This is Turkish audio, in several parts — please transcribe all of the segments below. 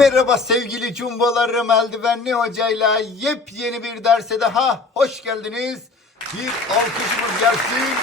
Merhaba sevgili cumbalarım eldivenli hocayla yepyeni bir derse daha hoş geldiniz. Bir alkışımız gelsin.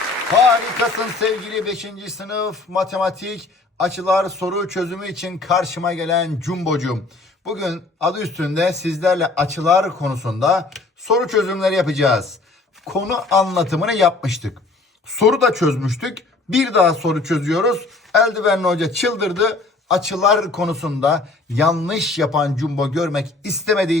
Harikasın sevgili 5. sınıf matematik açılar soru çözümü için karşıma gelen cumbocum. Bugün adı üstünde sizlerle açılar konusunda soru çözümleri yapacağız. Konu anlatımını yapmıştık. Soru da çözmüştük. Bir daha soru çözüyoruz. Eldivenli hoca çıldırdı. Açılar konusunda yanlış yapan Jumbo görmek istemediği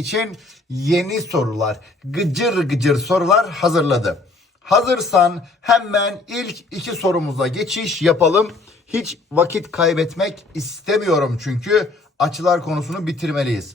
için yeni sorular, gıcır gıcır sorular hazırladı. Hazırsan hemen ilk iki sorumuza geçiş yapalım. Hiç vakit kaybetmek istemiyorum çünkü açılar konusunu bitirmeliyiz.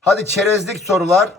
Hadi çerezlik sorular.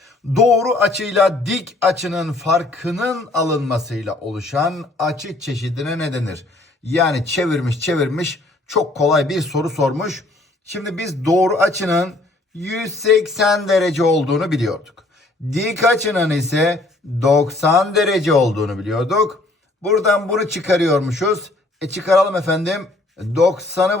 Doğru açıyla dik açının farkının alınmasıyla oluşan açı çeşidine ne denir? Yani çevirmiş çevirmiş çok kolay bir soru sormuş. Şimdi biz doğru açının 180 derece olduğunu biliyorduk. Dik açının ise 90 derece olduğunu biliyorduk. Buradan bunu çıkarıyormuşuz. E çıkaralım efendim. 90'ı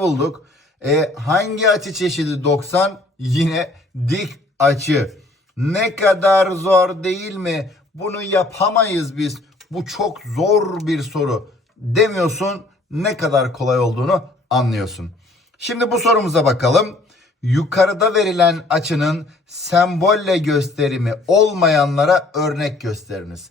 bulduk. E hangi açı çeşidi 90? Yine dik açı. Ne kadar zor değil mi? Bunu yapamayız biz. Bu çok zor bir soru. Demiyorsun ne kadar kolay olduğunu anlıyorsun. Şimdi bu sorumuza bakalım. Yukarıda verilen açının sembolle gösterimi olmayanlara örnek gösteriniz.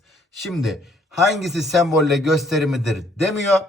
Şimdi hangisi sembolle gösterimidir demiyor.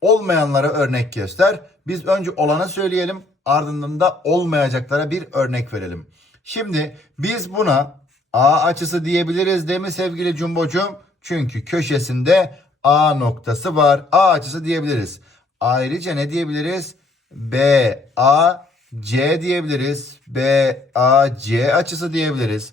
Olmayanlara örnek göster. Biz önce olanı söyleyelim. Ardından da olmayacaklara bir örnek verelim. Şimdi biz buna A açısı diyebiliriz değil mi sevgili Cumbocuğum? Çünkü köşesinde A noktası var. A açısı diyebiliriz. Ayrıca ne diyebiliriz? B, A, C diyebiliriz. B, A, C açısı diyebiliriz.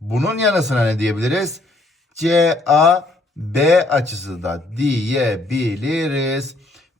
Bunun yanısına ne diyebiliriz? C, A, B açısı da diyebiliriz.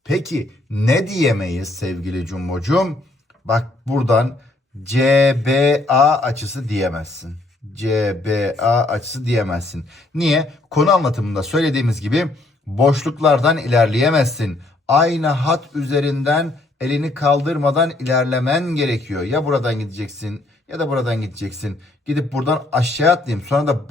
Peki ne diyemeyiz sevgili Cumbocuğum? Bak buradan CBA açısı diyemezsin. CBA açısı diyemezsin. Niye? Konu anlatımında söylediğimiz gibi boşluklardan ilerleyemezsin. Aynı hat üzerinden elini kaldırmadan ilerlemen gerekiyor. Ya buradan gideceksin ya da buradan gideceksin. Gidip buradan aşağı atlayayım sonra da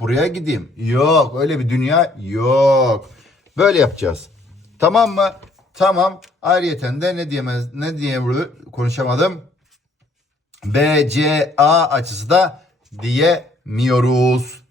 buraya gideyim. Yok öyle bir dünya yok. Böyle yapacağız. Tamam mı? Tamam. Ayrıyeten de ne diyemez ne diye konuşamadım. BCA açısı da diyemiyoruz.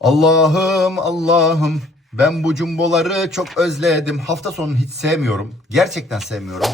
Allah'ım Allah'ım ben bu cumboları çok özledim. Hafta sonunu hiç sevmiyorum. Gerçekten sevmiyorum.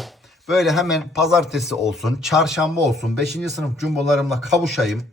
Böyle hemen pazartesi olsun, çarşamba olsun, 5. sınıf cumbolarımla kavuşayım.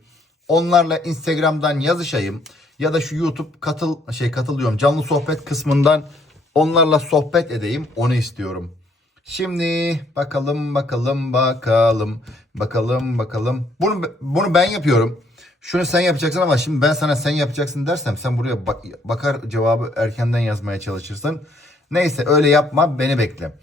Onlarla Instagram'dan yazışayım ya da şu YouTube katıl şey katılıyorum canlı sohbet kısmından onlarla sohbet edeyim. Onu istiyorum. Şimdi bakalım bakalım bakalım bakalım bakalım. Bunu bunu ben yapıyorum. Şunu sen yapacaksın ama şimdi ben sana sen yapacaksın dersem sen buraya bak- bakar cevabı erkenden yazmaya çalışırsın. Neyse öyle yapma beni bekle.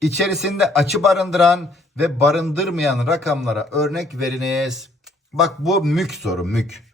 İçerisinde açı barındıran ve barındırmayan rakamlara örnek veriniz. Bak bu mük soru mük.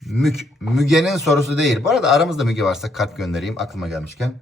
Mük, Müge'nin sorusu değil. Bu arada aramızda Müge varsa kart göndereyim aklıma gelmişken.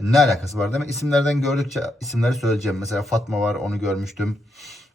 Ne alakası var değil mi? İsimlerden gördükçe isimleri söyleyeceğim. Mesela Fatma var onu görmüştüm.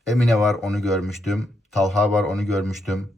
Emine var onu görmüştüm. Talha var onu görmüştüm.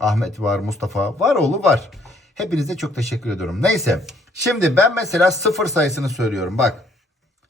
Ahmet var, Mustafa var oğlu var. Hepinize çok teşekkür ediyorum. Neyse. Şimdi ben mesela sıfır sayısını söylüyorum. Bak.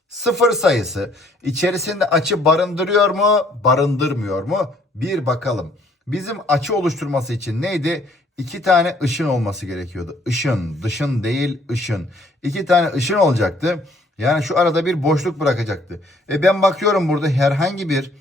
Sıfır sayısı içerisinde açı barındırıyor mu, barındırmıyor mu? Bir bakalım. Bizim açı oluşturması için neydi? İki tane ışın olması gerekiyordu. Işın, dışın değil ışın. İki tane ışın olacaktı. Yani şu arada bir boşluk bırakacaktı. E ben bakıyorum burada herhangi bir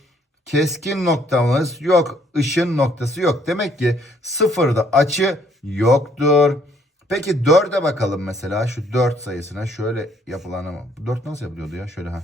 keskin noktamız yok. Işın noktası yok. Demek ki sıfırda açı yoktur. Peki 4'e bakalım mesela şu 4 sayısına şöyle yapılan ama 4 nasıl yapılıyordu ya şöyle ha.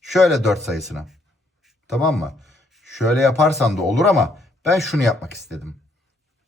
Şöyle 4 sayısına. Tamam mı? Şöyle yaparsan da olur ama ben şunu yapmak istedim.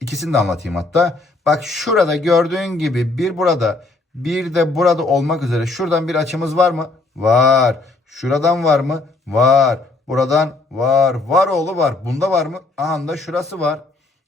İkisini de anlatayım hatta. Bak şurada gördüğün gibi bir burada bir de burada olmak üzere şuradan bir açımız var mı? Var. Şuradan var mı? Var. Buradan var. Var oğlu var. Bunda var mı? Aha da şurası var.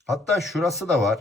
Hatta şurası da var.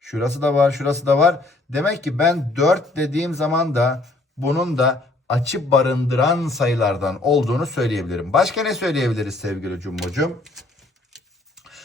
Şurası da var, şurası da var. Demek ki ben 4 dediğim zaman da bunun da açı barındıran sayılardan olduğunu söyleyebilirim. Başka ne söyleyebiliriz sevgili Cumbocuğum?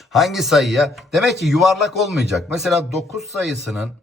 Hangi sayıya? Demek ki yuvarlak olmayacak. Mesela 9 sayısının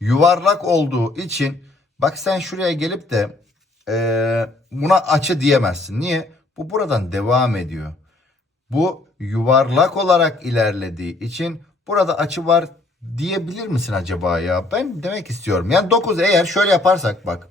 yuvarlak olduğu için bak sen şuraya gelip de eee, buna açı diyemezsin. Niye? Bu buradan devam ediyor. Bu yuvarlak olarak ilerlediği için burada açı var diyebilir misin acaba ya? Ben demek istiyorum. Yani 9 eğer şöyle yaparsak bak.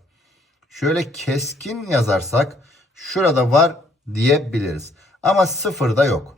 Şöyle keskin yazarsak şurada var diyebiliriz. Ama sıfırda yok.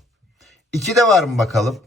2'de var mı bakalım?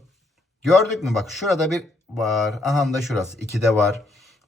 Gördük mü bak şurada bir var. Aha da şurası 2'de var.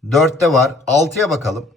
4'te var. 6'ya bakalım.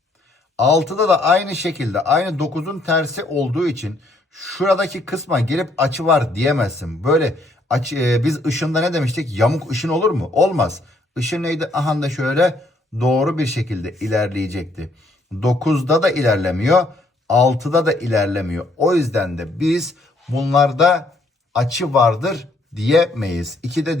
6'da da aynı şekilde aynı 9'un tersi olduğu için şuradaki kısma gelip açı var diyemezsin. Böyle açı, e, biz ışında ne demiştik? Yamuk ışın olur mu? Olmaz. Işın neydi? Aha da şöyle doğru bir şekilde ilerleyecekti. 9'da da ilerlemiyor. 6'da da ilerlemiyor. O yüzden de biz bunlarda açı vardır diyemeyiz. 2'de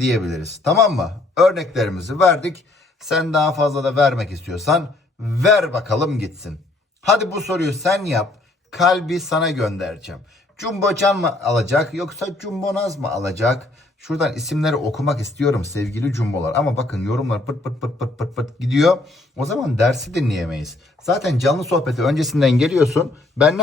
diyebiliriz. Tamam mı? Örneklerimizi verdik. Sen daha fazla da vermek istiyorsan ver bakalım gitsin. Hadi bu soruyu sen yap. Kalbi sana göndereceğim. Jumbo Can mı alacak yoksa Jumbo Naz mı alacak? Şuradan isimleri okumak istiyorum sevgili Jumbolar. Ama bakın yorumlar pırt pırt pırt pırt pırt pırt gidiyor. O zaman dersi dinleyemeyiz. Zaten canlı sohbeti öncesinden geliyorsun. Ben ne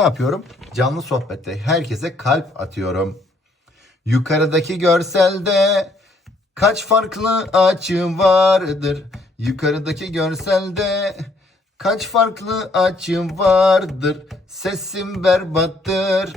yapıyorum? Canlı sohbette herkese kalp atıyorum. Yukarıdaki görselde kaç farklı açı vardır? Yukarıdaki görselde kaç farklı açı vardır? Sesim berbattır.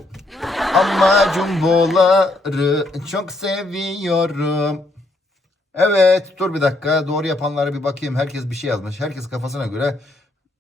Ama cumboları çok seviyorum. Evet dur bir dakika doğru yapanlara bir bakayım. Herkes bir şey yazmış. Herkes kafasına göre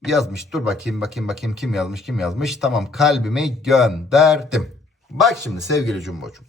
yazmış. Dur bakayım bakayım bakayım kim yazmış kim yazmış. Tamam kalbimi gönderdim. Bak şimdi sevgili Cumbocuğum.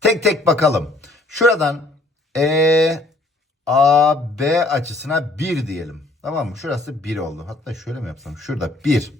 Tek tek bakalım. Şuradan E A B açısına 1 diyelim. Tamam mı? Şurası 1 oldu. Hatta şöyle mi yapsam? Şurada 1.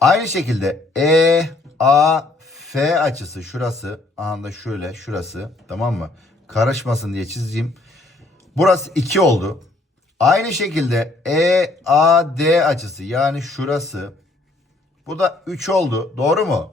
Aynı şekilde E A F açısı şurası. Anda şöyle şurası. Tamam mı? Karışmasın diye çizeyim. Burası 2 oldu. Aynı şekilde E A D açısı yani şurası. Bu da 3 oldu. Doğru mu?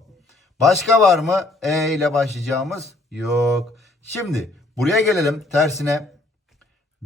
Başka var mı? E ile başlayacağımız? Yok. Şimdi buraya gelelim tersine.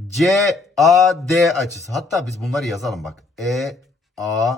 C A D açısı. Hatta biz bunları yazalım bak. E A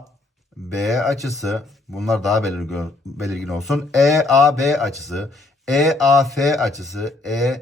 B açısı. Bunlar daha belirgin, belirgin olsun. E A B açısı. E A F açısı. E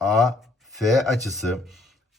A F açısı.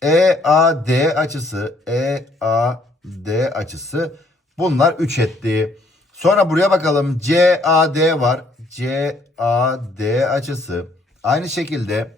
E A D açısı. E A D açısı. Bunlar 3 etti. Sonra buraya bakalım. C A D var. C A D açısı. Aynı şekilde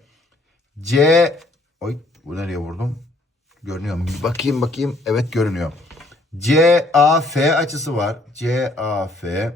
C Oy bu nereye vurdum? Görünüyor mu? Bir bakayım bakayım. Evet görünüyor. C A F açısı var. C A F.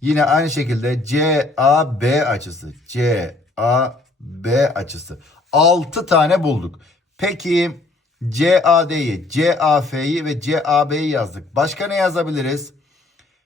Yine aynı şekilde C A B açısı. C A B açısı. 6 tane bulduk. Peki C A D'yi, C A F'yi ve C A B'yi yazdık. Başka ne yazabiliriz?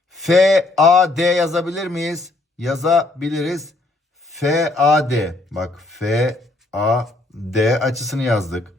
F A D yazabilir miyiz? Yazabiliriz. F A D. Bak F A D açısını yazdık.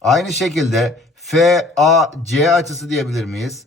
Aynı şekilde F A C açısı diyebilir miyiz?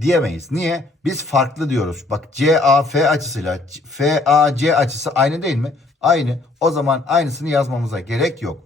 Diyemeyiz. Niye? Biz farklı diyoruz. Bak C A F açısıyla F A C açısı aynı değil mi? Aynı. O zaman aynısını yazmamıza gerek yok.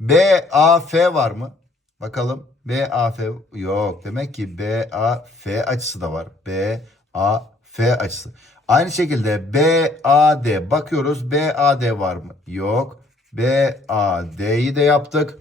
B A F var mı? Bakalım. B A F yok. Demek ki B A F açısı da var. B A F açısı. Aynı şekilde B A D bakıyoruz. B A D var mı? Yok. B A D'yi de yaptık.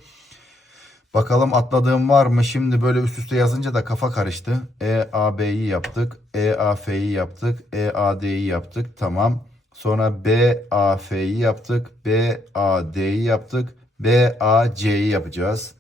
Bakalım atladığım var mı? Şimdi böyle üst üste yazınca da kafa karıştı. E A B'yi yaptık. E A F'yi yaptık. E A D'yi yaptık. Tamam. Sonra B A F'yi yaptık. B A D'yi yaptık. B A C'yi yapacağız.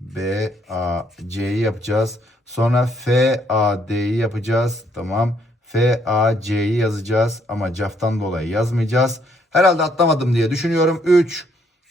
B A C'yi yapacağız. Sonra F A D'yi yapacağız. Tamam. F A C'yi yazacağız ama caftan dolayı yazmayacağız. Herhalde atlamadım diye düşünüyorum. 3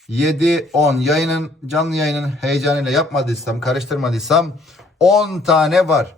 7 10 yayının canlı yayının heyecanıyla yapmadıysam, karıştırmadıysam 10 tane var.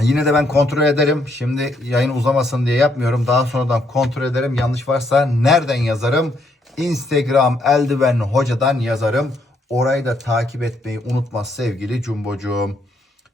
Yine de ben kontrol ederim. Şimdi yayın uzamasın diye yapmıyorum. Daha sonradan kontrol ederim. Yanlış varsa nereden yazarım? Instagram eldiven hocadan yazarım. Orayı da takip etmeyi unutma sevgili Cumbocuğum.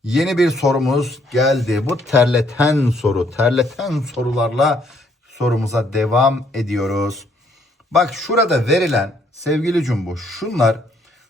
Yeni bir sorumuz geldi. Bu terleten soru. Terleten sorularla sorumuza devam ediyoruz. Bak şurada verilen sevgili Cumbo şunlar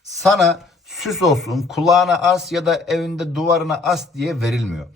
sana süs olsun kulağına as ya da evinde duvarına as diye verilmiyor.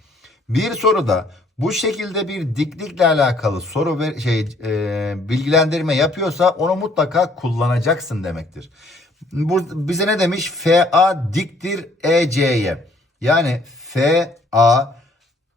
Bir soruda bu şekilde bir diklikle alakalı soru ver, şey e, bilgilendirme yapıyorsa onu mutlaka kullanacaksın demektir. Bu bize ne demiş? FA diktir EC'ye. Yani FA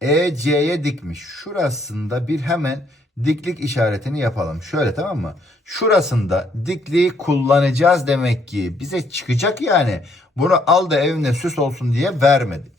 EC'ye dikmiş. Şurasında bir hemen diklik işaretini yapalım. Şöyle tamam mı? Şurasında dikliği kullanacağız demek ki bize çıkacak yani. Bunu al da evine süs olsun diye vermedi.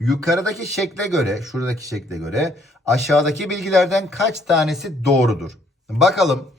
Yukarıdaki şekle göre, şuradaki şekle göre aşağıdaki bilgilerden kaç tanesi doğrudur? Bakalım.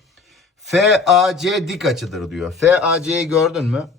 FAC dik açıdır diyor. FAC'yi gördün mü?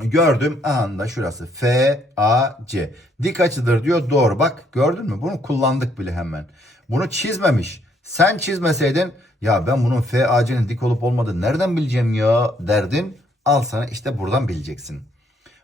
Gördüm. Aha da şurası. FAC. Dik açıdır diyor. Doğru. Bak gördün mü? Bunu kullandık bile hemen. Bunu çizmemiş. Sen çizmeseydin ya ben bunun FAC'nin dik olup olmadığını nereden bileceğim ya derdin. Al sana işte buradan bileceksin.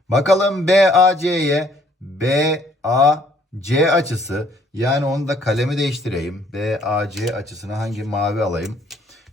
Bakalım BAC'ye BAC açısı yani onu da kalemi değiştireyim. BAC açısını hangi mavi alayım?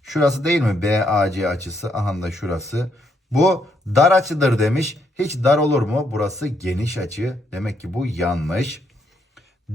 Şurası değil mi BAC açısı? Aha da şurası. Bu dar açıdır demiş. Hiç dar olur mu? Burası geniş açı. Demek ki bu yanlış.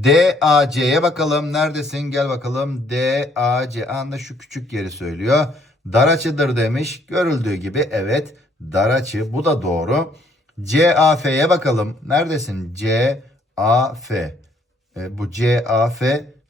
DAC'ye bakalım. Neredesin? Gel bakalım. DAC. Anda şu küçük yeri söylüyor. Dar açıdır demiş. Görüldüğü gibi evet. Dar açı. Bu da doğru. CAF'ye bakalım. Neredesin? CAF. E, bu CAF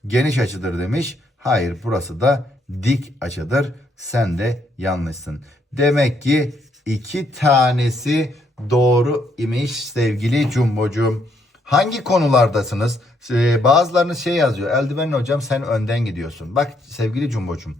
geniş açıdır demiş. Hayır burası da dik açıdır. Sen de yanlışsın. Demek ki iki tanesi doğru imiş sevgili Cumbocuğum. Hangi konulardasınız? Ee, bazılarınız şey yazıyor. Eldivenli hocam sen önden gidiyorsun. Bak sevgili Cumbocuğum.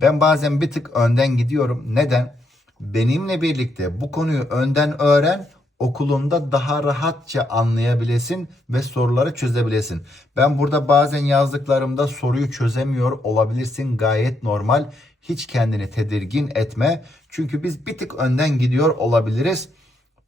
Ben bazen bir tık önden gidiyorum. Neden? Benimle birlikte bu konuyu önden öğren okulunda daha rahatça anlayabilesin ve soruları çözebilesin. Ben burada bazen yazdıklarımda soruyu çözemiyor olabilirsin gayet normal. Hiç kendini tedirgin etme. Çünkü biz bir tık önden gidiyor olabiliriz.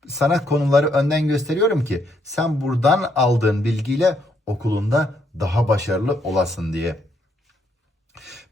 Sana konuları önden gösteriyorum ki sen buradan aldığın bilgiyle okulunda daha başarılı olasın diye.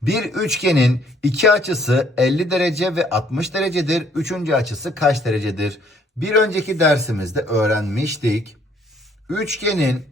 Bir üçgenin iki açısı 50 derece ve 60 derecedir. Üçüncü açısı kaç derecedir? Bir önceki dersimizde öğrenmiştik. Üçgenin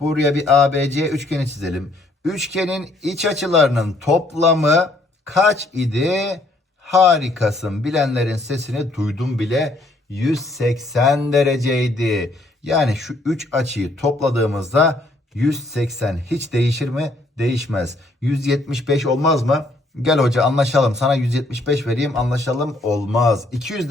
buraya bir ABC üçgeni çizelim. Üçgenin iç açılarının toplamı kaç idi? Harikasın. Bilenlerin sesini duydum bile. 180 dereceydi. Yani şu üç açıyı topladığımızda 180 hiç değişir mi? Değişmez. 175 olmaz mı? Gel hoca anlaşalım. Sana 175 vereyim anlaşalım. Olmaz. 200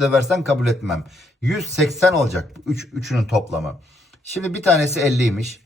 de versen kabul etmem. 180 olacak. 3 üç, üçünün toplamı. Şimdi bir tanesi 50'ymiş.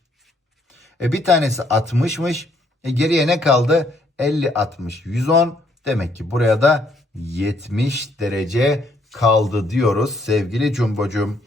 E bir tanesi 60'mış. E geriye ne kaldı? 50 60 110. Demek ki buraya da 70 derece kaldı diyoruz sevgili Cumbocuğum.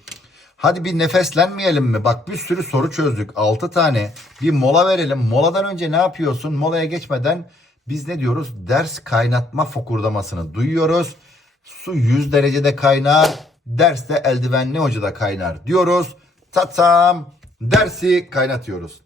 Hadi bir nefeslenmeyelim mi? Bak bir sürü soru çözdük. 6 tane. Bir mola verelim. Moladan önce ne yapıyorsun? Molaya geçmeden biz ne diyoruz? Ders kaynatma fokurdamasını duyuyoruz. Su 100 derecede kaynar. Derste eldivenli hocada kaynar diyoruz. Tatam dersi kaynatıyoruz.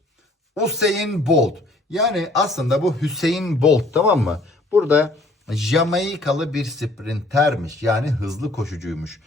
Usain Bolt. Yani aslında bu Hüseyin Bolt tamam mı? Burada Jamaikalı bir sprintermiş. Yani hızlı koşucuymuş.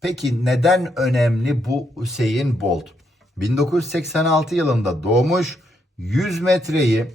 Peki neden önemli bu Hüseyin Bolt? 1986 yılında doğmuş. 100 metreyi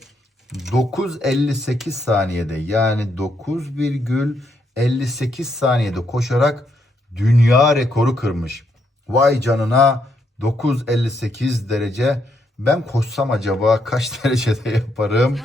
9.58 saniyede yani 9,58 saniyede koşarak dünya rekoru kırmış. Vay canına 9.58 derece. Ben koşsam acaba kaç derecede yaparım?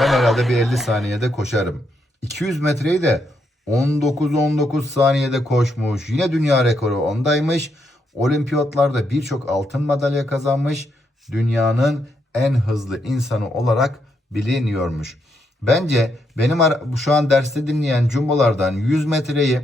Ben herhalde bir 50 saniyede koşarım. 200 metreyi de 19-19 saniyede koşmuş. Yine dünya rekoru ondaymış. Olimpiyatlarda birçok altın madalya kazanmış. Dünyanın en hızlı insanı olarak biliniyormuş. Bence benim şu an derste dinleyen cumbalardan 100 metreyi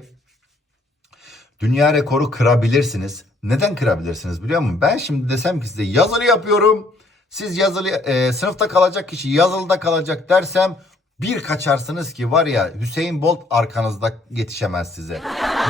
dünya rekoru kırabilirsiniz. Neden kırabilirsiniz biliyor musun? Ben şimdi desem ki size yazılı yapıyorum. Siz yazılı e, sınıfta kalacak kişi yazılıda kalacak dersem bir kaçarsınız ki var ya Hüseyin Bolt arkanızda yetişemez size.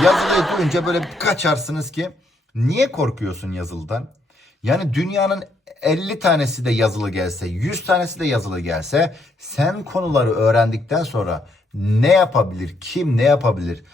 Yazılıyı duyunca böyle bir kaçarsınız ki niye korkuyorsun yazılıdan? Yani dünyanın 50 tanesi de yazılı gelse, 100 tanesi de yazılı gelse sen konuları öğrendikten sonra ne yapabilir, kim ne yapabilir?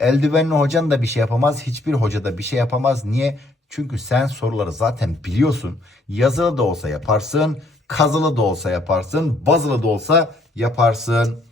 Eldivenli hocan da bir şey yapamaz, hiçbir hoca da bir şey yapamaz. Niye? Çünkü sen soruları zaten biliyorsun. Yazılı da olsa yaparsın, kazılı da olsa yaparsın, bazılı da olsa yaparsın.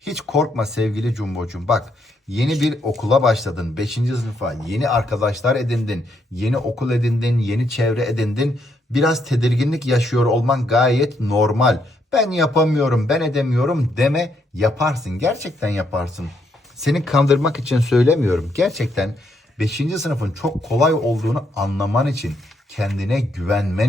Hiç korkma sevgili Cumbocuğum. Bak yeni bir okula başladın. 5. sınıfa yeni arkadaşlar edindin. Yeni okul edindin. Yeni çevre edindin. Biraz tedirginlik yaşıyor olman gayet normal. Ben yapamıyorum, ben edemiyorum deme yaparsın. Gerçekten yaparsın. Seni kandırmak için söylemiyorum. Gerçekten 5. sınıfın çok kolay olduğunu anlaman için, kendine güvenmen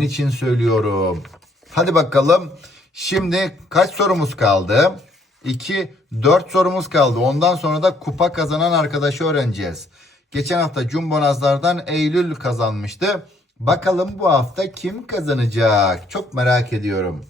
için söylüyorum. Hadi bakalım. Şimdi kaç sorumuz kaldı? 2, 4 sorumuz kaldı. Ondan sonra da kupa kazanan arkadaşı öğreneceğiz. Geçen hafta Cumbonazlardan Eylül kazanmıştı. Bakalım bu hafta kim kazanacak? Çok merak ediyorum.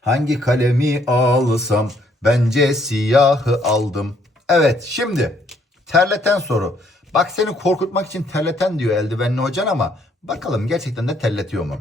Hangi kalemi alsam? Bence siyahı aldım. Evet şimdi terleten soru. Bak seni korkutmak için terleten diyor eldivenli hocan ama bakalım gerçekten de terletiyor mu?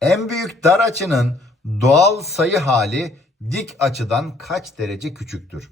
En büyük dar açının doğal sayı hali dik açıdan kaç derece küçüktür?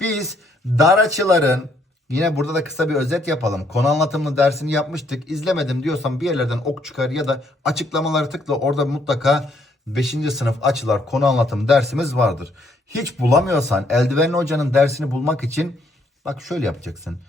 Biz dar açıların yine burada da kısa bir özet yapalım. Konu anlatımlı dersini yapmıştık. İzlemedim diyorsan bir yerlerden ok çıkar ya da açıklamaları tıkla orada mutlaka 5. sınıf açılar konu anlatım dersimiz vardır. Hiç bulamıyorsan eldivenli hocanın dersini bulmak için bak şöyle yapacaksın.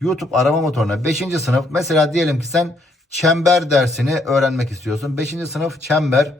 YouTube arama motoruna 5. sınıf mesela diyelim ki sen çember dersini öğrenmek istiyorsun. 5. sınıf çember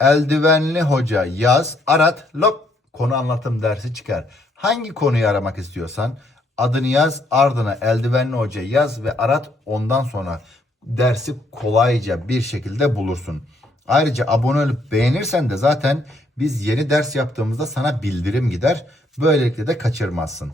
eldivenli hoca yaz arat lop konu anlatım dersi çıkar. Hangi konuyu aramak istiyorsan adını yaz ardına eldivenli hoca yaz ve arat ondan sonra dersi kolayca bir şekilde bulursun. Ayrıca abone olup beğenirsen de zaten biz yeni ders yaptığımızda sana bildirim gider. Böylelikle de kaçırmazsın.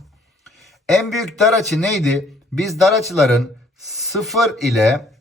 En büyük dar açı neydi? Biz dar açıların 0 ile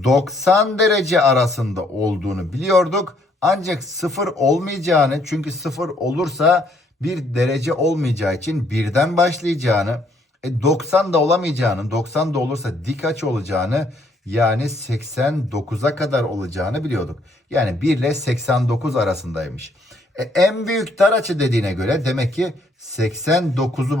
90 derece arasında olduğunu biliyorduk. Ancak 0 olmayacağını çünkü 0 olursa bir derece olmayacağı için birden başlayacağını e 90 da olamayacağını 90 da olursa dik açı olacağını yani 89'a kadar olacağını biliyorduk. Yani 1 ile 89 arasındaymış. E, en büyük dar açı dediğine göre demek ki 89'u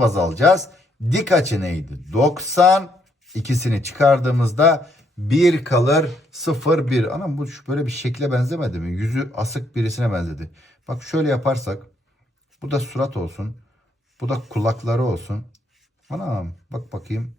baz alacağız. Dik açı neydi? 90 ikisini çıkardığımızda 1 kalır 0 1. Anam bu böyle bir şekle benzemedi mi? Yüzü asık birisine benzedi. Bak şöyle yaparsak bu da surat olsun. Bu da kulakları olsun. Anam bak bakayım.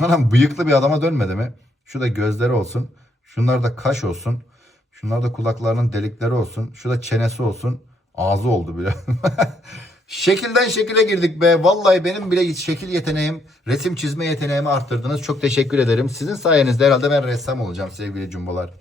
Anam bıyıklı bir adama dönmedi mi? Şu da gözleri olsun. Şunlar da kaş olsun. Şunlar da kulaklarının delikleri olsun. Şu da çenesi olsun. Ağzı oldu bile. Şekilden şekile girdik be. Vallahi benim bile şekil yeteneğim, resim çizme yeteneğimi arttırdınız. Çok teşekkür ederim. Sizin sayenizde herhalde ben ressam olacağım sevgili cumbalar.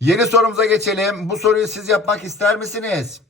Yeni sorumuza geçelim. Bu soruyu siz yapmak ister misiniz?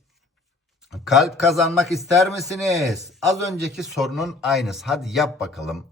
Kalp kazanmak ister misiniz? Az önceki sorunun aynısı. Hadi yap bakalım.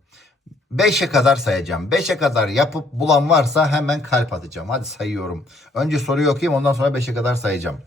5'e kadar sayacağım. 5'e kadar yapıp bulan varsa hemen kalp atacağım. Hadi sayıyorum. Önce soruyu okuyayım ondan sonra 5'e kadar sayacağım.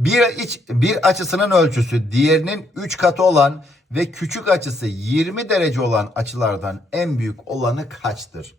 Bir, iç, bir açısının ölçüsü diğerinin 3 katı olan ve küçük açısı 20 derece olan açılardan en büyük olanı kaçtır?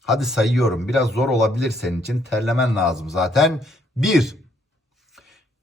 Hadi sayıyorum. Biraz zor olabilir senin için. Terlemen lazım zaten. 1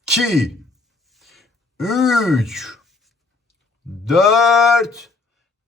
2 3 4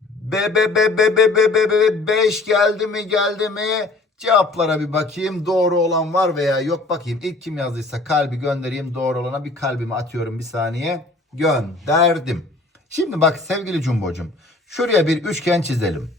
Be be be be be be be be 5 geldi mi geldi mi? Cevaplara bir bakayım. Doğru olan var veya yok bakayım. İlk kim yazdıysa kalbi göndereyim. Doğru olana bir kalbimi atıyorum bir saniye. Gönderdim. Şimdi bak sevgili Cumbocum. Şuraya bir üçgen çizelim.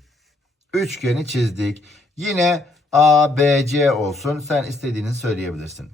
Üçgeni çizdik. Yine A, B, C olsun. Sen istediğini söyleyebilirsin.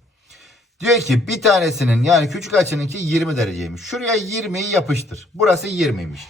Diyor ki bir tanesinin yani küçük açınınki 20 dereceymiş. Şuraya 20'yi yapıştır. Burası 20'ymiş.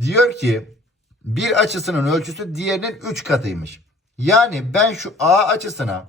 Diyor ki bir açısının ölçüsü diğerinin 3 katıymış. Yani ben şu A açısına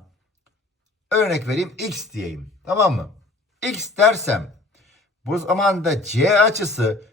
örnek vereyim x diyeyim. Tamam mı? X dersem bu zaman da C açısı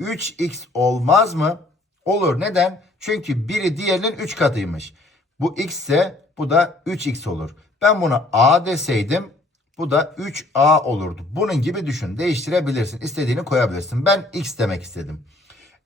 3x olmaz mı? Olur. Neden? Çünkü biri diğerinin 3 katıymış. Bu x ise bu da 3x olur. Ben buna A deseydim bu da 3A olurdu. Bunun gibi düşün. Değiştirebilirsin. İstediğini koyabilirsin. Ben x demek istedim.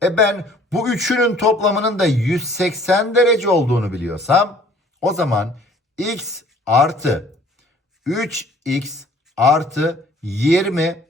E ben bu üçünün toplamının da 180 derece olduğunu biliyorsam o zaman x artı 3x artı 20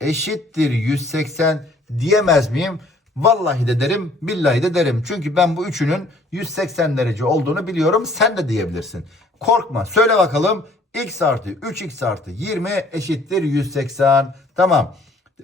eşittir 180 diyemez miyim? Vallahi de derim, billahi de derim. Çünkü ben bu üçünün 180 derece olduğunu biliyorum. Sen de diyebilirsin. Korkma. Söyle bakalım. x artı 3x artı 20 eşittir 180. Tamam.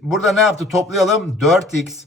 Burada ne yaptı? Toplayalım. 4x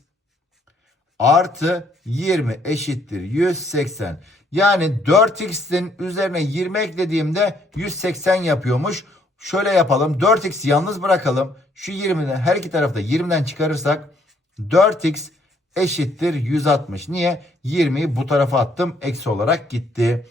artı 20 eşittir 180. Yani 4x'in üzerine 20 eklediğimde 180 yapıyormuş. Şöyle yapalım. 4x yalnız bırakalım. Şu 20'den her iki tarafta 20'den çıkarırsak 4x eşittir 160. Niye? 20'yi bu tarafa attım. Eksi olarak gitti.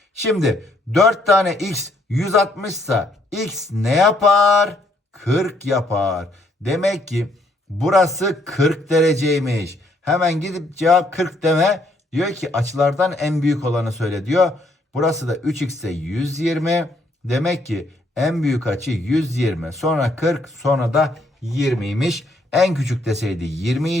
Şimdi 4 tane x 160 ise x ne yapar? 40 yapar. Demek ki burası 40 dereceymiş. Hemen gidip cevap 40 deme. Diyor ki açılardan en büyük olanı söyle diyor. Burası da 3x ise 120. Demek ki en büyük açı 120. Sonra 40 sonra da 20'ymiş. En küçük deseydi 20'yi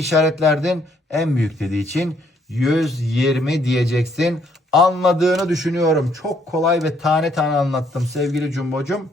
işaretlerdin. En büyük dediği için 120 diyeceksin. Anladığını düşünüyorum. Çok kolay ve tane tane anlattım sevgili Cumbocum.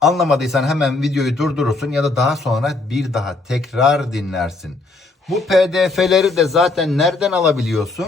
Anlamadıysan hemen videoyu durdurursun ya da daha sonra bir daha tekrar dinlersin. Bu pdf'leri de zaten nereden alabiliyorsun?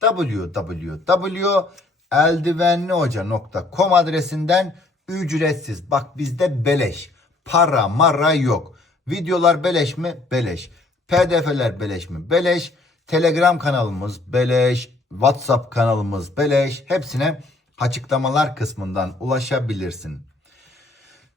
www.eldivenlihoca.com adresinden ücretsiz. Bak bizde beleş. Para mara yok. Videolar beleş mi? Beleş. PDF'ler beleş mi? Beleş. Telegram kanalımız beleş. WhatsApp kanalımız beleş. Hepsine açıklamalar kısmından ulaşabilirsin.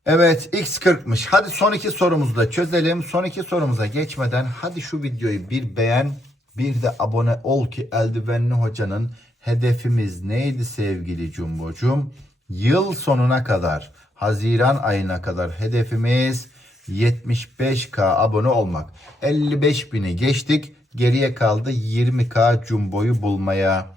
Evet x40'mış. Hadi son iki sorumuzu da çözelim. Son iki sorumuza geçmeden hadi şu videoyu bir beğen bir de abone ol ki Eldivenli Hoca'nın hedefimiz neydi sevgili Cumbocum? Yıl sonuna kadar Haziran ayına kadar hedefimiz 75k abone olmak. 55 bini geçtik. Geriye kaldı 20k Jumbo'yu bulmaya.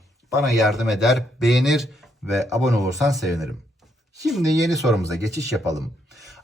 Bana yardım eder, beğenir ve abone olursan sevinirim. Şimdi yeni sorumuza geçiş yapalım.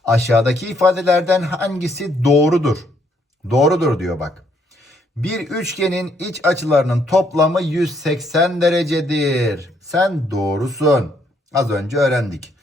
Aşağıdaki ifadelerden hangisi doğrudur? Doğrudur diyor bak. Bir üçgenin iç açılarının toplamı 180 derecedir. Sen doğrusun. Az önce öğrendik.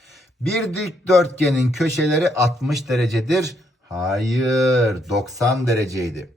Bir dikdörtgenin köşeleri 60 derecedir. Hayır, 90 dereceydi.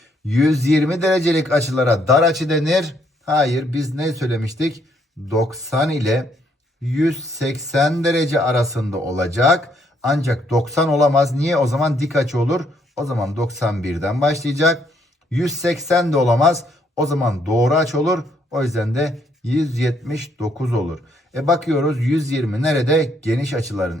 120 derecelik açılara dar açı denir. Hayır, biz ne söylemiştik? 90 ile 180 derece arasında olacak. Ancak 90 olamaz. Niye? O zaman dik açı olur. O zaman 91'den başlayacak. 180 de olamaz. O zaman doğru açı olur. O yüzden de 179 olur. E bakıyoruz 120 nerede? Geniş açıların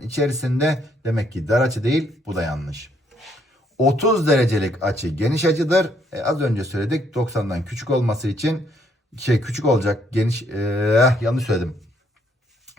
içerisinde. Demek ki dar açı değil. Bu da yanlış. 30 derecelik açı geniş açıdır. E az önce söyledik 90'dan küçük olması için şey küçük olacak geniş e, yanlış söyledim.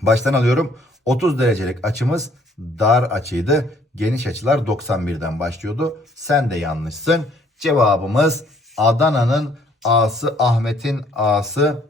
Baştan alıyorum. 30 derecelik açımız dar açıydı. Geniş açılar 91'den başlıyordu. Sen de yanlışsın. Cevabımız Adana'nın A'sı, Ahmet'in A'sı,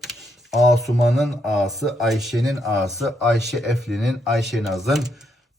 Asuman'ın A'sı, Ayşe'nin A'sı, Ayşe Efli'nin, Ayşe Naz'ın.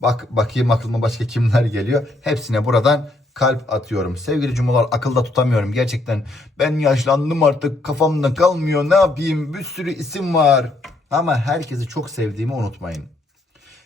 Bak bakayım aklıma başka kimler geliyor. Hepsine buradan kalp atıyorum. Sevgili cumhurlar akılda tutamıyorum gerçekten. Ben yaşlandım artık kafamda kalmıyor. Ne yapayım? Bir sürü isim var. Ama herkesi çok sevdiğimi unutmayın.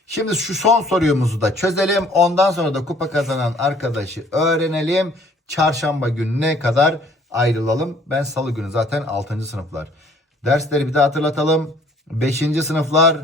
Şimdi şu son sorumuzu da çözelim. Ondan sonra da kupa kazanan arkadaşı öğrenelim. Çarşamba gününe kadar ayrılalım. Ben salı günü zaten 6. sınıflar. Dersleri bir daha hatırlatalım. 5. sınıflar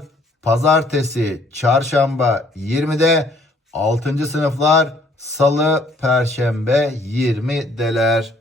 pazartesi, çarşamba 20'de. 6. sınıflar salı, perşembe 20'deler.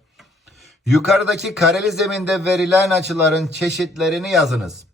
Yukarıdaki kareli zeminde verilen açıların çeşitlerini yazınız.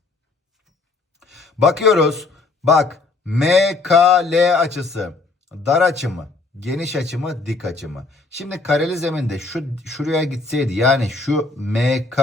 Bakıyoruz. Bak MKL açısı dar açı mı? Geniş açı mı? Dik açı mı? Şimdi kareli zeminde şu şuraya gitseydi yani şu MK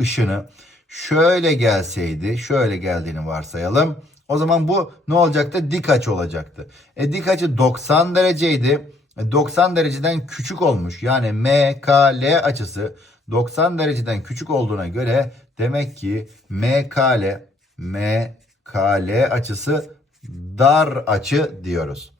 ışını şöyle gelseydi, şöyle geldiğini varsayalım. O zaman bu ne olacaktı? Dik açı olacaktı. E dik açı 90 dereceydi. E, 90 dereceden küçük olmuş. Yani MKL açısı 90 dereceden küçük olduğuna göre demek ki MKL MKL açısı dar açı diyoruz.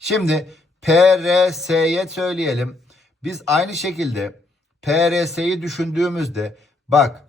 Şimdi PRS'ye söyleyelim. Biz aynı şekilde PRS'yi düşündüğümüzde bak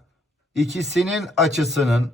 ikisinin açısının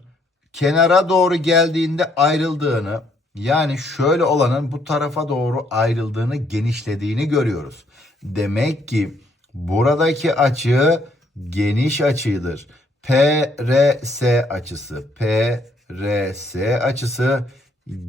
kenara doğru geldiğinde ayrıldığını yani şöyle olanın bu tarafa doğru ayrıldığını, genişlediğini görüyoruz. Demek ki buradaki açı geniş açıdır. PRS açısı. PRS açısı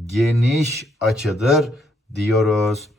geniş açıdır diyoruz.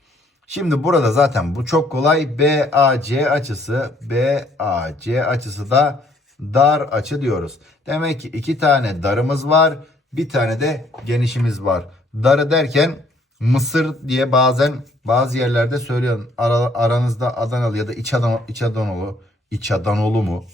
Şimdi burada zaten bu çok kolay. BAC açısı, BAC açısı da dar açı diyoruz. Demek ki iki tane darımız var, bir tane de genişimiz var. Darı derken Mısır diye bazen bazı yerlerde söylüyorum. Ara- aranızda Adanalı ya da İç, Adana, İç Adanolu, İç Adanolu mu?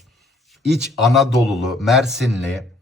İç Anadolulu, Mersinli,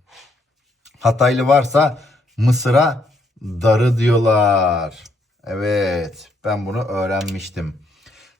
Hataylı varsa Mısır'a darı diyorlar. Evet, ben bunu öğrenmiştim.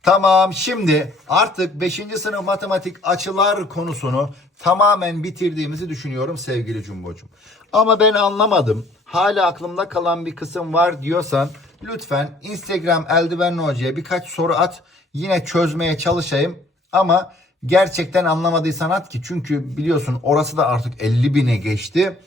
Tamam, şimdi artık 5. sınıf matematik açılar konusunu tamamen bitirdiğimizi düşünüyorum sevgili Cumbocuğum. Ama ben anlamadım. Hala aklımda kalan bir kısım var diyorsan lütfen Instagram eldivenli hocaya birkaç soru at. Yine çözmeye çalışayım. Ama gerçekten anlamadıysan at ki çünkü biliyorsun orası da artık 50 bine geçti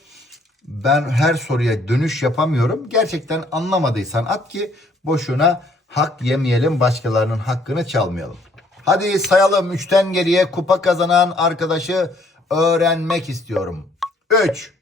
ben her soruya dönüş yapamıyorum. Gerçekten anlamadıysan at ki boşuna hak yemeyelim, başkalarının hakkını çalmayalım. Hadi sayalım 3'ten geriye kupa kazanan arkadaşı öğrenmek istiyorum. 3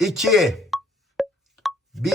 2 1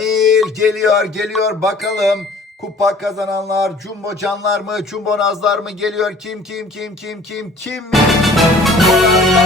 geliyor geliyor bakalım. Kupa kazananlar Jumbo Canlar mı? Jumbo Nazlar mı geliyor? Kim kim kim kim kim kim?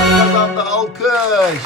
Kazandı alkış.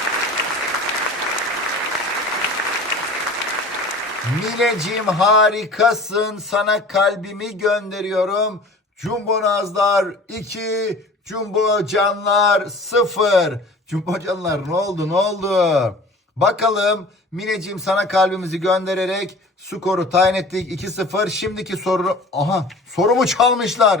Mineciğim harikasın. Sana kalbimi gönderiyorum. Jumbo Nazlar 2, Jumbo Canlar 0. Jumbo Canlar ne oldu ne oldu? Bakalım Mineciğim sana kalbimizi göndererek skoru tayin ettik 2-0. Şimdiki soru aha sorumu çalmışlar.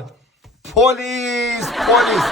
Polis polis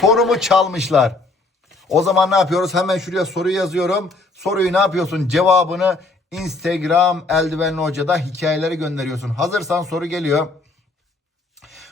sorumu çalmışlar. O zaman ne yapıyoruz? Hemen şuraya soruyu yazıyorum. Soruyu ne yapıyorsun? Cevabını Instagram eldivenli hocada hikayeleri gönderiyorsun. Hazırsan soru geliyor.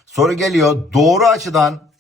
Soru geliyor. Doğru açıdan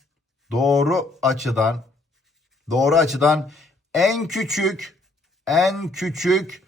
doğru açıdan doğru açıdan en küçük en küçük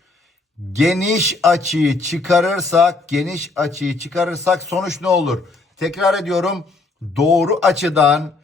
geniş açıyı çıkarırsak geniş açıyı çıkarırsak sonuç ne olur? Tekrar ediyorum. Doğru açıdan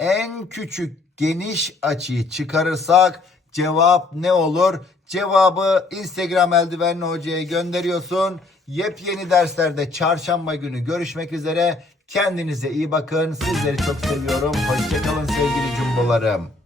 en küçük geniş açıyı çıkarırsak cevap ne olur? Cevabı Instagram eldivenli hocaya gönderiyorsun. Yepyeni derslerde çarşamba günü görüşmek üzere. Kendinize iyi bakın. Sizleri çok seviyorum. Hoşçakalın sevgili cumbalarım.